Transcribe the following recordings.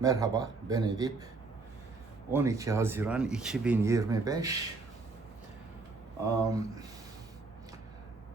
Merhaba, ben Edip. 12 Haziran 2025. Am,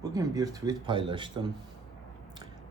bugün bir tweet paylaştım.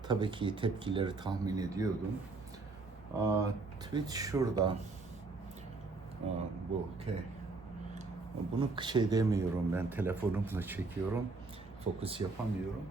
Tabii ki tepkileri tahmin ediyordum. Aa, tweet şurada. Aa, bu okey. Bunu şey demiyorum ben telefonumla çekiyorum. Fokus yapamıyorum.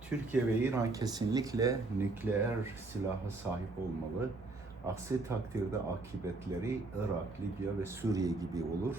Türkiye ve İran kesinlikle nükleer silaha sahip olmalı. Aksi takdirde akıbetleri Irak, Libya ve Suriye gibi olur.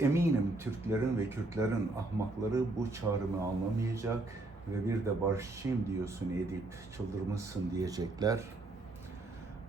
Eminim Türklerin ve Kürtlerin ahmakları bu çağrımı anlamayacak ve bir de barışçıyım diyorsun Edip, çıldırmışsın diyecekler.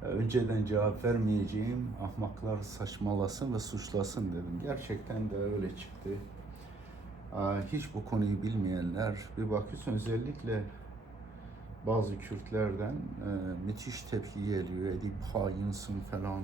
Önceden cevap vermeyeceğim, ahmaklar saçmalasın ve suçlasın dedim. Gerçekten de öyle çıktı. Hiç bu konuyu bilmeyenler bir bakıyorsun özellikle bazı Kürtlerden e, müthiş tepki geliyor. Edip hainsin falan.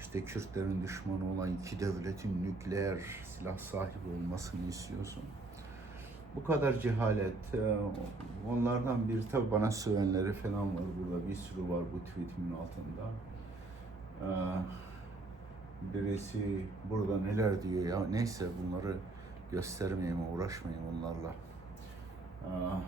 İşte Kürtlerin düşmanı olan iki devletin nükleer silah sahibi olmasını istiyorsun. Bu kadar cehalet. e, Onlardan bir tabi bana sövenleri falan var burada. Bir sürü var bu tweetimin altında. E, Birisi burada neler diyor ya neyse bunları göstermeyeyim, uğraşmayayım onlarla. Aa,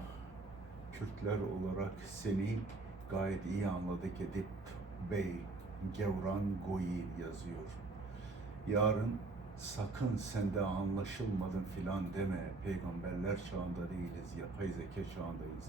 Kürtler olarak seni gayet iyi anladık Edip Bey, Gevran Goyi yazıyor. Yarın sakın sende anlaşılmadın filan deme. Peygamberler çağında değiliz, yapay zeka çağındayız.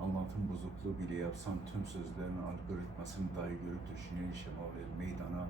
Anlatım bozukluğu bile yapsan tüm sözlerin algoritmasını dahi görüp düşünen şemavel meydana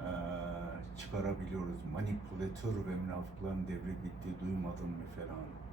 eee, çıkarabiliyoruz. Manipülatör ve münafıkların devri bitti duymadın mı falan.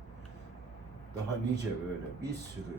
Daha nice öyle bir sürü.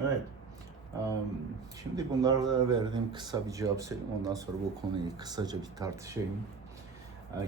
Evet. Şimdi bunlara verdiğim kısa bir cevap söyleyeyim. Ondan sonra bu konuyu kısaca bir tartışayım.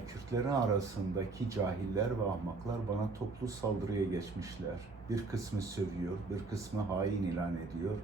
Kürtlerin arasındaki cahiller ve ahmaklar bana toplu saldırıya geçmişler. Bir kısmı sövüyor, bir kısmı hain ilan ediyor.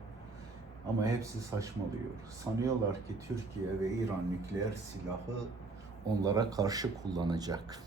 Ama hepsi saçmalıyor. Sanıyorlar ki Türkiye ve İran nükleer silahı onlara karşı kullanacak.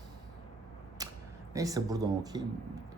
Neyse buradan okuyayım,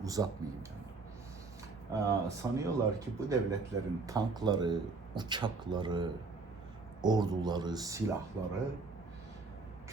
uzatmayayım yani. Aa, sanıyorlar ki bu devletlerin tankları, uçakları, orduları, silahları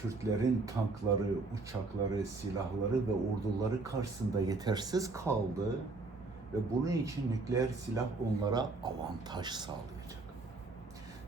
Kürtlerin tankları, uçakları, silahları ve orduları karşısında yetersiz kaldı ve bunun için nükleer silah onlara avantaj sağlayacak.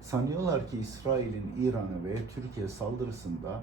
Sanıyorlar ki İsrail'in İran'a veya Türkiye saldırısında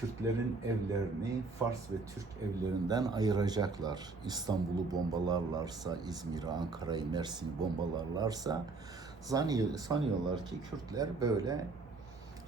Kürtlerin evlerini Fars ve Türk evlerinden ayıracaklar. İstanbul'u bombalarlarsa, İzmir'i, Ankara'yı, Mersin'i bombalarlarsa sanıyorlar ki Kürtler böyle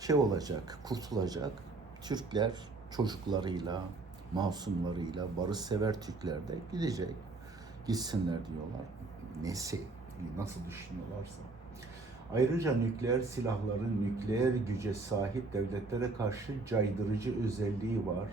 şey olacak, kurtulacak. Türkler çocuklarıyla, masumlarıyla, barışsever Türkler de gidecek. Gitsinler diyorlar. Nesi, nasıl düşünüyorlarsa. Ayrıca nükleer silahların nükleer güce sahip devletlere karşı caydırıcı özelliği var.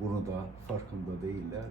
Bunu da farkında değiller.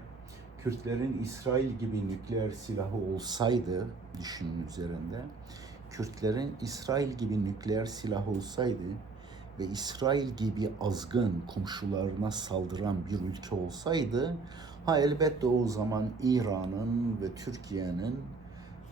Kürtlerin İsrail gibi nükleer silahı olsaydı, düşünün üzerinde, Kürtlerin İsrail gibi nükleer silahı olsaydı ve İsrail gibi azgın komşularına saldıran bir ülke olsaydı, ha elbette o zaman İran'ın ve Türkiye'nin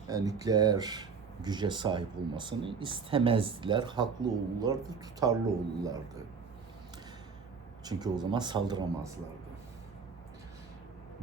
e, nükleer güce sahip olmasını istemezdiler, haklı olurlardı, tutarlı olurlardı. Çünkü o zaman saldıramazlardı.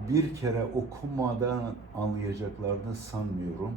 Bir kere okumadan anlayacaklarını sanmıyorum.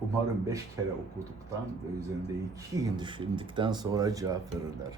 Umarım beş kere okuduktan ve üzerinde iki gün düşündükten sonra cevap verirler.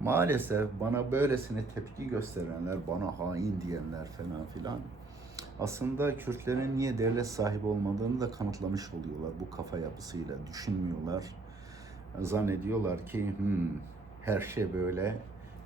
Maalesef bana böylesine tepki gösterenler, bana hain diyenler falan filan aslında Kürtlerin niye devlet sahibi olmadığını da kanıtlamış oluyorlar bu kafa yapısıyla. Düşünmüyorlar. Zannediyorlar ki "Hmm, her şey böyle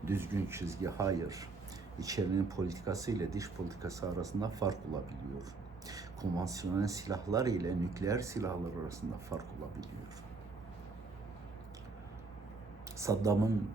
düzgün çizgi. Hayır. İçerinin politikası ile dış politikası arasında fark olabiliyor. Konvansiyonel silahlar ile nükleer silahlar arasında fark olabiliyor. Saddam'ın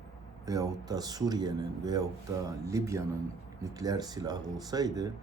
veyahut da Suriye'nin veyahut da Libya'nın nükleer silahı olsaydı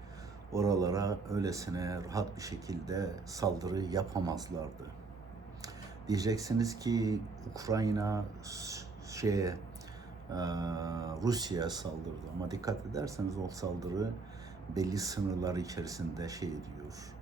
oralara öylesine rahat bir şekilde saldırı yapamazlardı. Diyeceksiniz ki Ukrayna şeye e, Rusya'ya saldırdı ama dikkat ederseniz o saldırı belli sınırlar içerisinde şey ediyor.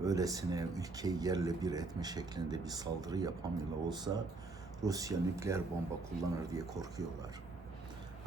öylesine ülkeyi yerle bir etme şeklinde bir saldırı yapamıyorlar olsa Rusya nükleer bomba kullanır diye korkuyorlar.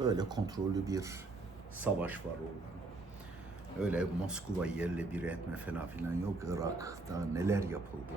Öyle kontrollü bir savaş var orada. Öyle Moskova yerle bir etme falan filan yok. Irak'ta neler yapıldı.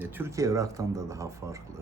E, Türkiye Irak'tan da daha farklı.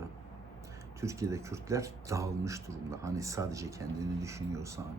Türkiye'de Kürtler dağılmış durumda. Hani sadece kendini düşünüyorsan,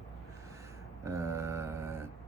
eee,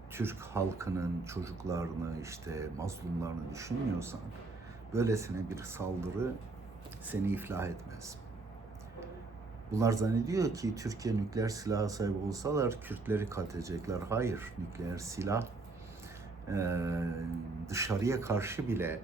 Türk halkının çocuklarını işte mazlumlarını düşünmüyorsan, böylesine bir saldırı seni iflah etmez. Bunlar zannediyor ki Türkiye nükleer silah sahibi olsalar Kürtleri katlecekler. Hayır, nükleer silah eee, dışarıya karşı bile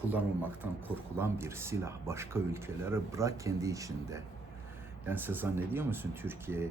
kullanılmaktan korkulan bir silah. Başka ülkelere bırak kendi içinde. Yani sen zannediyor musun Türkiye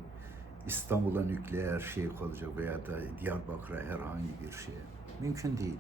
İstanbul'a nükleer şey koyacak veya da Diyarbakır'a herhangi bir şey? Mümkün değil.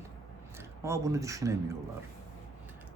Ama bunu düşünemiyorlar.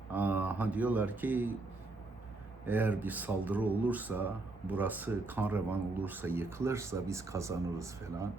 Aa, ha diyorlar ki eğer bir saldırı olursa, burası kan revan olursa, yıkılırsa biz kazanırız falan.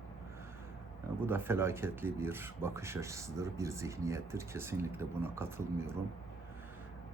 Ya bu da felaketli bir bakış açısıdır, bir zihniyettir. Kesinlikle buna katılmıyorum.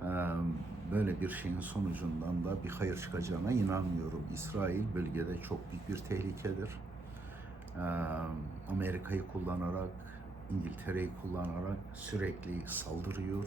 Ee, Böyle bir şeyin sonucundan da bir hayır çıkacağına inanmıyorum. İsrail bölgede çok büyük bir tehlikedir. Ee, Amerika'yı kullanarak, İngiltere'yi kullanarak sürekli saldırıyor.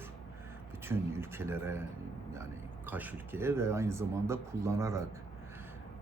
Bütün ülkelere yani kaç ülkeye ve aynı zamanda kullanarak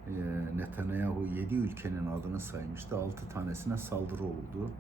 e, Netanyahu 7 ülkenin adını saymıştı. 6 tanesine saldırı oldu.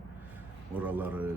Oraları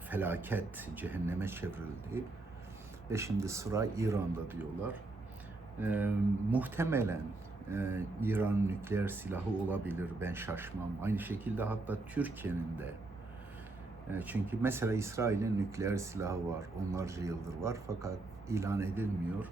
felaket, cehenneme çevrildi. Ve şimdi sıra İran'da diyorlar. E, muhtemelen e, İran nükleer silahı olabilir. Ben şaşmam. Aynı şekilde hatta Türkiye'nin de. E, çünkü mesela İsrail'in nükleer silahı var. Onlarca yıldır var. Fakat ilan edilmiyor.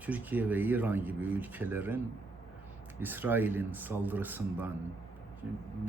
Türkiye ve İran gibi ülkelerin İsrail'in saldırısından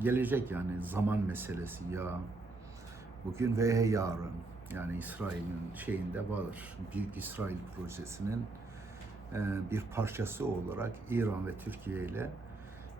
gelecek yani zaman meselesi ya bugün veya yarın yani İsrail'in şeyinde var. Büyük İsrail projesinin e, bir parçası olarak İran ve Türkiye ile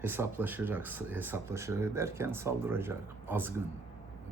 hesaplaşacak, hesaplaşacak derken saldıracak. Azgın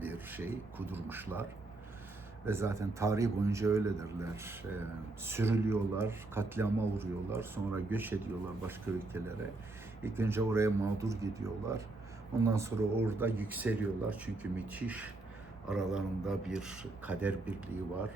bir şey kudurmuşlar. Ve zaten tarih boyunca öyledirler. E, sürülüyorlar, katliama vuruyorlar, sonra göç ediyorlar başka ülkelere. İlk önce oraya mağdur gidiyorlar. Ondan sonra orada yükseliyorlar çünkü müthiş aralarında bir kader birliği var.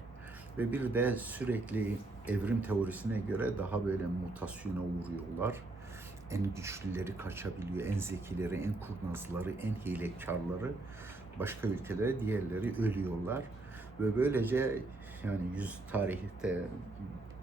Ve bir de sürekli evrim teorisine göre daha böyle mutasyona uğruyorlar. En güçlüleri kaçabiliyor, en zekileri, en kurnazları, en hilekarları başka ülkelere, diğerleri ölüyorlar. Ve böylece yani yüz tarihte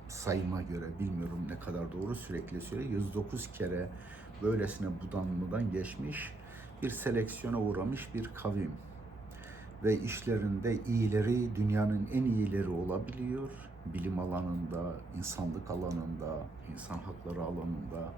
sayıma göre bilmiyorum ne kadar doğru sürekli söylüyor. 109 kere böylesine budanmadan geçmiş bir seleksiyona uğramış bir kavim ve işlerinde iyileri dünyanın en iyileri olabiliyor. Bilim alanında, insanlık alanında, insan hakları alanında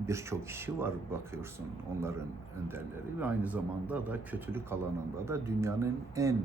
birçok kişi var bakıyorsun onların önderleri ve aynı zamanda da kötülük alanında da dünyanın en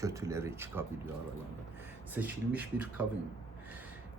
kötüleri çıkabiliyor aralarında. Seçilmiş bir kavim.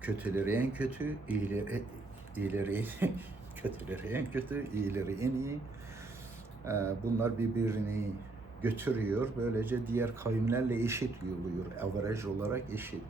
Kötüleri en kötü, iyileri, iyileri kötüleri en kötü, iyileri en iyi. Ee, Bunlar birbirini götürüyor. Böylece diğer kavimlerle eşit yürüyor. Averaj olarak eşit.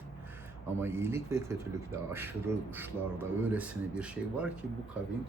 Ama iyilik ve kötülükte aşırı uçlarda öylesine bir şey var ki bu kavim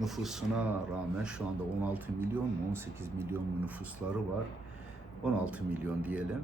nüfusuna rağmen şu anda 16 milyon mu 18 milyon mu nüfusları var. 16 milyon diyelim.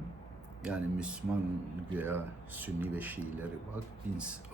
Yani Müslüman veya Sünni ve Şiileri bak.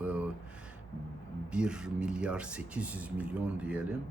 E, 1 milyar 800 milyon diyelim.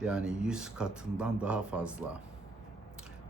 Yani 100 katından daha fazla.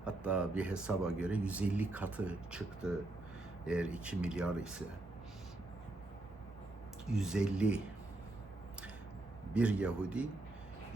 Hatta bir hesaba göre 150 katı çıktı eğer 2 milyar ise. 150 bir Yahudi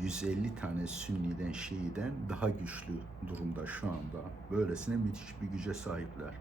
150 tane Sünni'den, Şii'den daha güçlü durumda şu anda. Böylesine müthiş bir güce sahipler.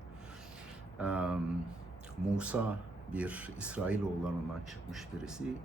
Musa bir İsrailoğullarından çıkmış birisi.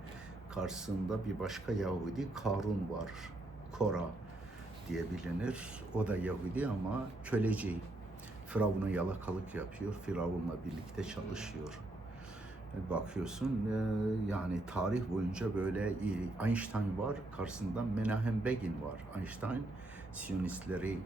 Karşısında bir başka Yahudi Karun var. Kora diye bilinir. O da Yahudi ama köleci. Firavun'a yalakalık yapıyor. Firavun'la birlikte çalışıyor. E, Bakıyorsun e, yani tarih boyunca böyle. Einstein var, karşısında Menahem Begin var. Einstein Siyonistleri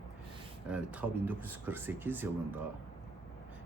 e, ta 1948 yılında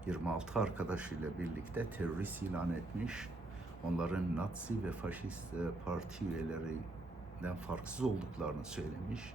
26 arkadaşıyla birlikte terörist ilan etmiş. Onların Nazi ve faşist e, parti üyelerinden farksız olduklarını söylemiş.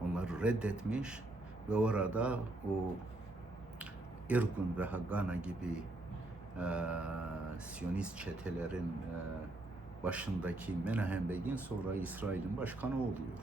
Onları reddetmiş ve orada o Irgun ve Haganah gibi e, Siyonist çetelerin e, başındaki Menahem Begin sonra İsrail'in başkanı oluyor.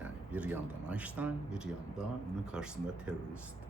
Yani bir yandan Einstein, bir yanda onun karşısında terörist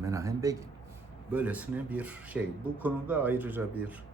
Menahem Begin. Böylesine bir şey. Bu konuda ayrıca bir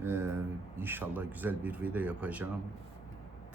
e, inşallah güzel bir video yapacağım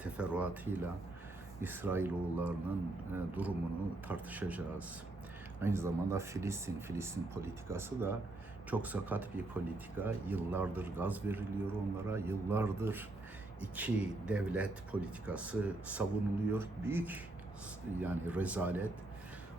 teferruatıyla İsrailoğullarının e, durumunu tartışacağız. Aynı zamanda Filistin, Filistin politikası da çok sakat bir politika. Yıllardır gaz veriliyor onlara, yıllardır iki devlet politikası savunuluyor. Büyük yani rezalet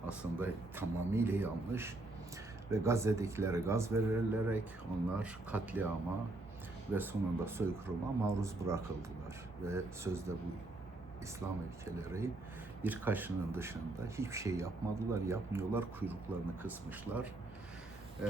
aslında tamamıyla yanlış ve Gazze'dekilere gaz verilerek onlar katliama ve sonunda soykırıma maruz bırakıldılar ve sözde bu İslam ülkeleri birkaçının dışında hiçbir şey yapmadılar, yapmıyorlar, kuyruklarını kısmışlar. Ee,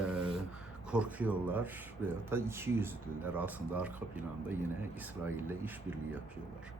korkuyorlar veyahut da iki yüzlüler aslında arka planda yine İsrail'le işbirliği yapıyorlar.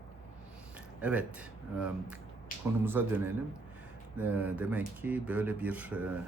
Evet, e, konumuza dönelim. E, demek ki böyle bir e,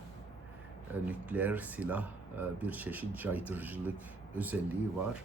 e, nükleer silah e, bir çeşit caydırıcılık özelliği var.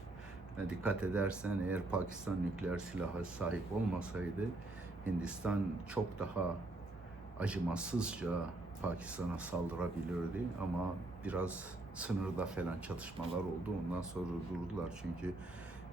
Dikkat edersen eğer Pakistan nükleer silaha sahip olmasaydı Hindistan çok daha acımasızca Pakistan'a saldırabilirdi ama biraz sınırda falan çatışmalar oldu. Ondan sonra durdular çünkü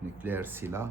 nükleer silah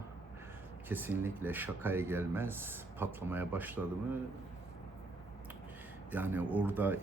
kesinlikle şakaya gelmez. Patlamaya başladı mı yani orada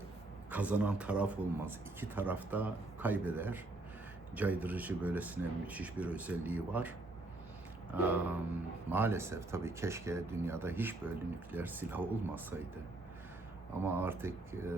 kazanan taraf olmaz. İki taraf da kaybeder. Caydırıcı böylesine müthiş bir özelliği var. Am, maalesef tabii keşke dünyada hiç böyle nükleer silah olmasaydı. Ama artık e,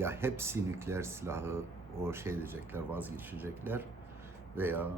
ya hepsi nükleer silahı o şey diyecekler, vazgeçecekler veya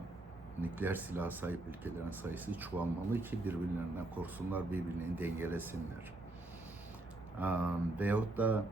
nükleer silah sahip ülkelerin sayısı çoğalmalı ki birbirlerinden korsunlar, birbirini dengelesinler. Veyahut da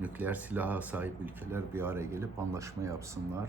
nükleer silaha sahip ülkeler bir araya gelip anlaşma yapsınlar.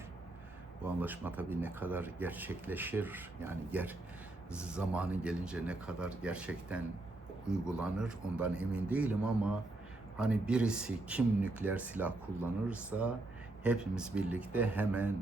Bu anlaşma tabii ne kadar gerçekleşir, yani ger zamanı gelince ne kadar gerçekten uygulanır ondan emin değilim ama hani birisi kim nükleer silah kullanırsa hepimiz birlikte hemen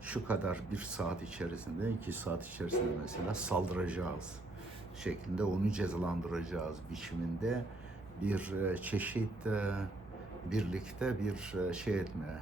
şu kadar bir saat içerisinde, iki saat içerisinde mesela saldıracağız şeklinde onu cezalandıracağız biçiminde bir e, çeşit e, birlikte bir e, şey etme,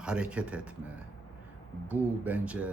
hareket etme. Bu bence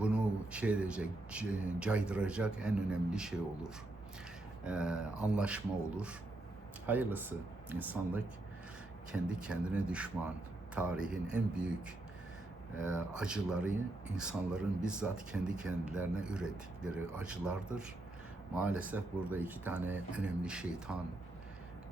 bunu şey edecek, caydıracak en önemli şey olur. Anlaşma olur. Hayırlısı insanlık kendi kendine düşman. Tarihin en büyük acıları insanların bizzat kendi kendilerine ürettikleri acılardır. Maalesef burada iki tane önemli şeytan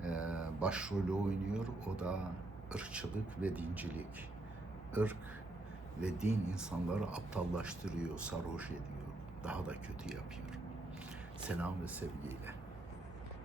e, başrolü oynuyor. O da ırkçılık ve dincilik. Irk ve din insanları aptallaştırıyor, sarhoş ediyor. Daha da kötü yapıyor. Selam ve sevgiyle.